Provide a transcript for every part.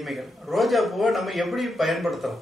தீமைகள். ரோஜா பூவை நம்ம எப்படி பயன்படுத்துறோம்?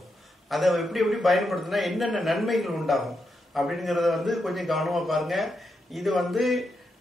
அதை எப்படி எப்படி பயன்படுத்தினா என்னென்ன நன்மைகள் உண்டாகும் அப்படிங்கிறத வந்து கொஞ்சம் கவனமா பாருங்க. இது வந்து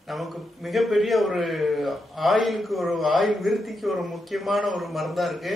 நமக்கு மிகப்பெரிய ஒரு ஆயிலுக்கு ஒரு ஆயில் விருத்திக்கு ஒரு முக்கியமான ஒரு மருந்தா இருக்கு.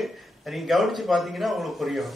நீங்க கவனிச்சு பாத்தீங்கன்னா உங்களுக்கு புரியும்.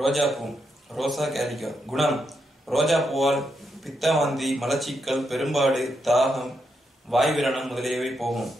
ரோஜா பூ ரோசா கேரிகா குணம். ரோஜா பூவால் பித்தவாந்தி மலச்சிக்கல் பெரும்பாடு தாகம் வாய்விரணம் முதலியவை போகும்.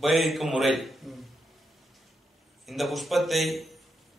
உபயோகிக்கும் முறை. இந்த புஷ்பத்தை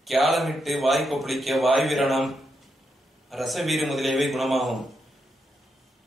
கியாலமிட்டு வாய் கொப்பளிக்க வாய்விரணம் ரசவீறு முதலியவை குணமாகும்.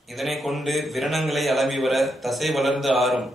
இதனை கொண்டு விரணங்களை அளவி வர தசை வளர்ந்து ஆறும்.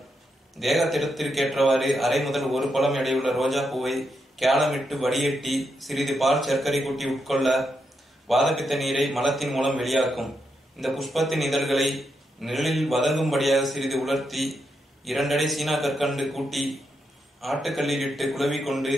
தேகத்திடத்திற்கேற்றவாறு அரை முதல் ஒரு பழம் எடையுள்ள ரோஜா பூவை கேளமிட்டு வடிகட்டி சிறிது பால் சர்க்கரை கூட்டி உட்கொள்ள வாதப்பித்த நீரை மலத்தின் மூலம் வெளியாக்கும். இந்த புஷ்பத்தின் இதழ்களை நிழலில் வதங்கும்படியாக சிறிது உலர்த்தி இரண்டடை சீனா கற்கண்டு கூட்டி ஆட்டுக்கல்லில் இட்டு குழவி கொண்டு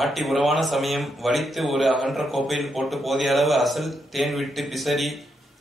ஆட்டி உறவான சமயம் வலித்து ஒரு அகன்ற கோப்பையில் போட்டு போதிய அளவு அசல் தேன் விட்டு பிசறி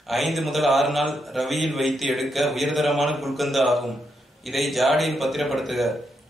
ஐந்து முதல் ஆறு நாள் ரவியில் வைத்து எடுக்க உயர்தரமான குல்கந்து ஆகும். இதை ஜாடியில் பத்திரப்படுத்துக.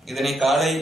இதனை காலை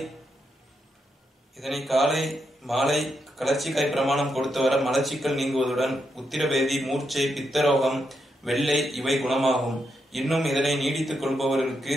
இதனை காலை மாலை கலர்ச்சிக்காய் பிரமாணம் கொடுத்து வர மலச்சிக்கல் நீங்குவதுடன் உத்திரபேதி மூர்ச்சை பித்தரோகம் வெள்ளை இவை குணமாகும். இன்னும் இதனை நீடித்துக் கொள்பவர்களுக்கு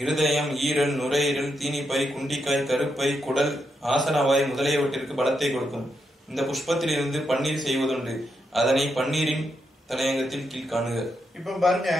இருதயம் ஈரல் நுரையீரல் தீனிப்பை குண்டிக்காய் கருப்பை குடல் ஆசனவாய் முதலியவற்றிற்கு பலத்தை கொடுக்கும். இந்த புஷ்பத்திலிருந்து பன்னீர் செய்வதுண்டு. அதனை பன்னீரின் தலையங்கத்தில் கீழ் காணுக. இப்ப பாருங்க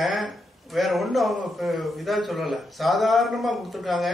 வேற ஒண்ணும் அவங்க இதா சொல்லல. சாதாரணமா கொடுத்துருக்காங்க.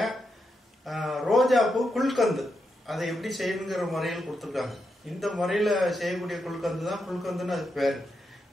ரோஜா பூ குல்கந்து. அதை எப்படி செய்யணுங்கிற முறையில் கொடுத்துருக்காங்க. இந்த முறையில செய்யக்கூடிய குல்கந்து தான் குல்கந்துன்னு அதுக்கு பேர்.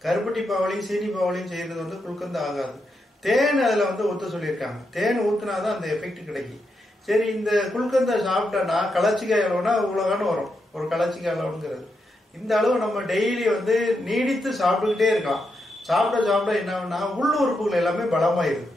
கருப்பட்டி பாவலையும் சீனி பாவலையும் செய்யறது வந்து குல்கந்து ஆகாது. தேன் அதில் வந்து ஊற்ற சொல்லியிருக்காங்க. தேன் ஊத்துனாதான் அந்த எஃபெக்ட் கிடைக்கும். சரி இந்த குல்கந்தை சாப்பிட்டோன்னா கலச்சிக்காய் அளவுனா இவ்வளோகான்னு வரும். ஒரு கலச்சிக்காய் அளவுங்கிறது. இந்த அளவு நம்ம டெய்லி வந்து நீடித்து சாப்பிட்டுக்கிட்டே இருக்கலாம். சாப்பிட சாப்பிட என்ன ஆகும்னா உள்ளுறுப்புகள் எல்லாமே பலமாயிருது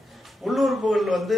உள்ளுறுப்புகள் வந்து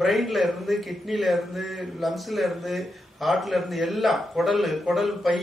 பிரெயின்ல இருந்து கிட்னில இருந்து லங்ஸ்ல இருந்து ஹார்ட்ல இருந்து எல்லாம் குடல் குடல் பை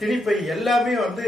திணிப்பை எல்லாமே வந்து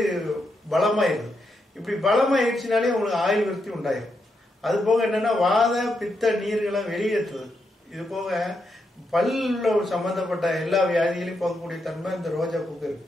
பலமாயிருது இப்படி பலமாயிருச்சுனாலே உங்களுக்கு ஆயுள் விருத்தி உண்டாயிரும். அது போக என்னன்னா வாத பித்த நீர்களை வெளியேற்றுது. இது போக பல்ல சம்பந்தப்பட்ட எல்லா வியாதிகளையும் போகக்கூடிய தன்மை இந்த ரோஜா பூக்கு இருக்கு.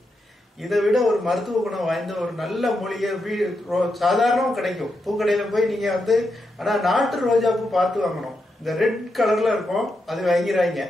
இதை விட ஒரு மருத்துவ குணம் வாய்ந்த ஒரு நல்ல மொழியை வீ- ரோ- கிடைக்கும். பூக்கடையில போய் நீங்க வந்து ஆனா நாட்டு ரோஜா பூ பார்த்து வாங்கணும். இந்த ரெட் கலர்ல இருக்கும் அது வாங்கிறாங்க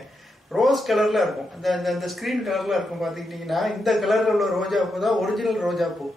ரோஸ் கலர்ல இருக்கும். இந்த இந்த- இந்த ஸ்கிரீன் கலர்ல இருக்கும். பாத்துக்கிட்டீங்கன்னா இந்த கலர்ல உள்ள ரோஜா பூ தான் ஒரிஜினல் ரோஜா பூ.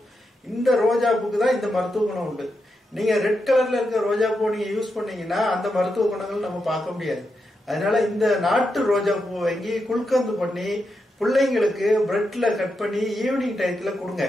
இந்த ரோஜா பூக்கு தான் இந்த மருத்துவ குணம் உண்டு. நீங்க ரெட் கலர்ல இருக்க ரோஜா பூ நீங்க யூஸ் பண்ணீங்கன்னா அந்த மருத்துவ குணங்கள் நம்ம பார்க்க முடியாது. அதனால இந்த நாட்டு ரோஜா பூ வாங்கி குல்கந்து பண்ணி பிள்ளைங்களுக்கு பிரெட்ல கட் பண்ணி ஈவினிங் டயத்துல கொடுங்க.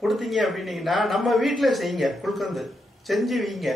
கொடுத்தீங்க அப்படின்னீங்கன்னா நம்ம வீட்டுல செய்யுங்க குல்கந்து. செஞ்சு வீங்க.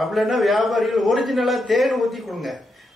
அப்படின்னா வியாபாரிகள் ஒரிஜினலா தேன் ஊத்தி கொடுங்க.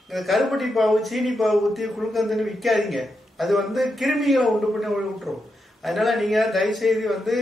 இந்த கருப்பட்டி பாவு சீனி பாவு ஊத்தி குல்கந்துன்னு விற்காதீங்க அது வந்து கிருமிகளை உண்டு பண்ணி விட்டுரும். அதனால நீங்க தயவுசெய்து வந்து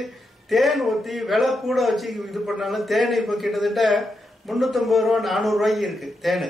தேன் ஊத்தி விலை கூட வச்சு இது பண்ணாலும் தேன் இப்ப கிட்டத்தட்ட முந்நூற்றம்பது ரூபா நானூறு ரூபாய்க்கு இருக்கு தேன்.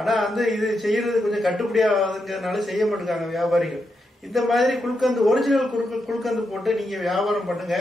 ஆனா வந்து இது செய்யறது கொஞ்சம் கட்டுப்படியாகாதுங்கிறதுனால செய்ய மாட்டேங்காங்க வியாபாரிகள். இந்த மாதிரி குழுக்கந்து ஒரிஜினல் குழுக்கந்து போட்டு நீங்க வியாபாரம் பண்ணுங்க.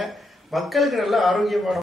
மக்களுக்கு நல்ல ஆரோக்கியமான